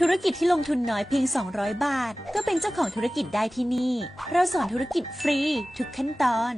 ธุรกิจที่ลงทุนน้อยเพียง 200 บาท ก็เป็นเจ้าของธุรกิจได้ที่นี่ เราสอนธุรกิจฟรี ทุกขั้นตอน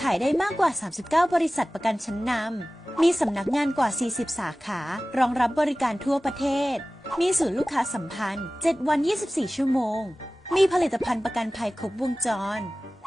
ขายได้มากกว่า 39 บริษัทประกันชั้นนำ มีสำนักงานกว่า 40 สาขา รองรับบริการทั่วประเทศ มีศูนย์ลูกค้าสัมพันธ์ 7 วัน 24 ชั่วโมง มีผลิตภัณฑ์ประกันภัยครบวงจร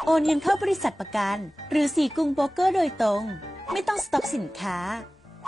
โอนเงินเข้าบริษัทประกัน หรือสีกรุงโบรกเกอร์โดยตรง ไม่ต้องสต็อกสินค้า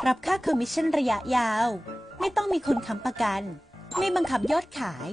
รับค่าคอมมิชชั่นระยะยาว ไม่ต้องมีคนค้ำประกัน ไม่บังคับยอดขาย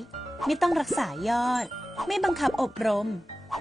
ไม่ต้องรักษายอด ไม่บังคับอบรม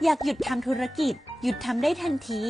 อยากหยุดทำธุรกิจ หยุดทำได้ทันที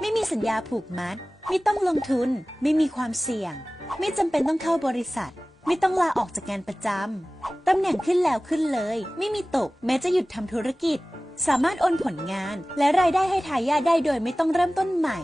ไม่มีสัญญาผูกมัด ไม่ต้องลงทุน ไม่มีความเสี่ยง ไม่จำเป็นต้องเข้าบริษัท ไม่ต้องลาออกจากงานประจำตำแหน่งขึ้นแล้วขึ้นเลย ไม่มีตก แม้จะหยุดทำธุรกิจ สามารถโอนผลงานและรายได้ให้ทายาทได้โดยไม่ต้องเริ่มต้นใหม่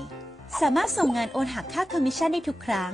สามารถส่งงานโอนหักค่าคอมมิชชั่นได้ทุกครั้ง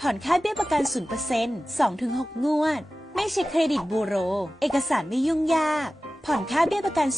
ผ่อนค่าเบี้ยประกัน0% 2-6 งวด ไม่เช็คเครดิตบูโร เอกสารไม่ยุ่งยาก ผ่อนค่าเบี้ยประกัน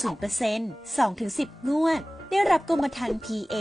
0% 2-10 งวด ได้รับกรมธรรม์ PA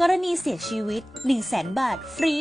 กรณีเสียชีวิต 100,000บาทฟรี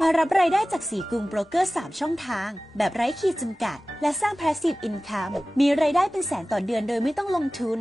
มารับรายได้จากสีกรุงโบรกเกอร์ 3 ช่องทาง แบบไร้ขีดจำกัด และสร้าง Passive Income มีรายได้เป็นแสนต่อเดือนโดยไม่ต้องลงทุน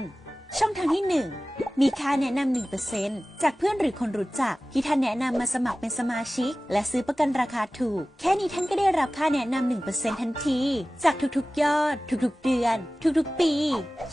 ช่องทางที่ 1 มีค่าแนะนำ1%จากเพื่อนหรือคนรู้จัก ที่ท่านแนะนำมาสมัครเป็นสมาชิก และซื้อประกันราคาถูก แค่นี้ท่านก็ได้รับค่าแนะนำ1%ทันที จากทุกๆ ยอด ทุกๆ เดือน ทุกๆ ปี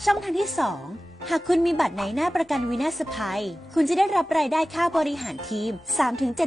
ช่องทางที่ 2หากคุณมีบัตรในหน้าประกันวินาศภัย คุณจะได้รับรายได้ค่าบริหารทีม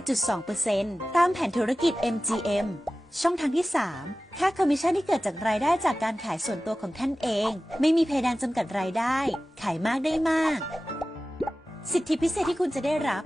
3-7.2%ตามแผนธุรกิจ MGM ช่องทางที่ 3 ค่าคอมมิชชั่นที่เกิดจากรายได้จากการขายส่วนตัวของท่านเอง ไม่มีเพดานจำกัดรายได้ ขายมากได้มาก สิทธิพิเศษที่คุณจะได้รับ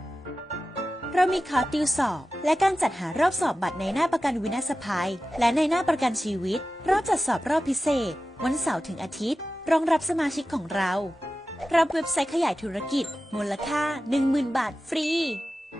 เรามีคอร์สติวสอบ และการจัดหารอบสอบบัตรในหน้าประกันวินาศภัย และในหน้าประกันชีวิต รอบจัดสอบรอบพิเศษ วันเสาร์ถึงอาทิตย์ รองรับสมาชิกของเรา รับเว็บไซต์ขยายธุรกิจ มูลค่า 10,000 บาทฟรี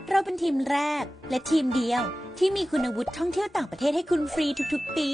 เราเป็นทีมแรก และทีมเดียว ที่มีคุณวุฒิท่องเที่ยวต่างประเทศให้คุณฟรีทุกๆ ปี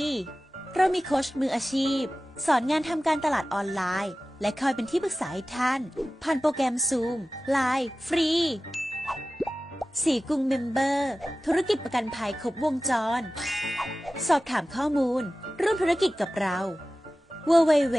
เรามีโค้ชมืออาชีพ สอนงานทำการตลาดออนไลน์ และคอยเป็นที่ปรึกษาให้ท่าน ผ่านโปรแกรม Zoom ไลน์ฟรีสีกรุงเมมเบอร์ ธุรกิจประกันภัยครบวงจร สอบถามข้อมูล ร่วมธุรกิจกับเรา www.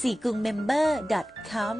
สีกรุงเมมเบอร์ com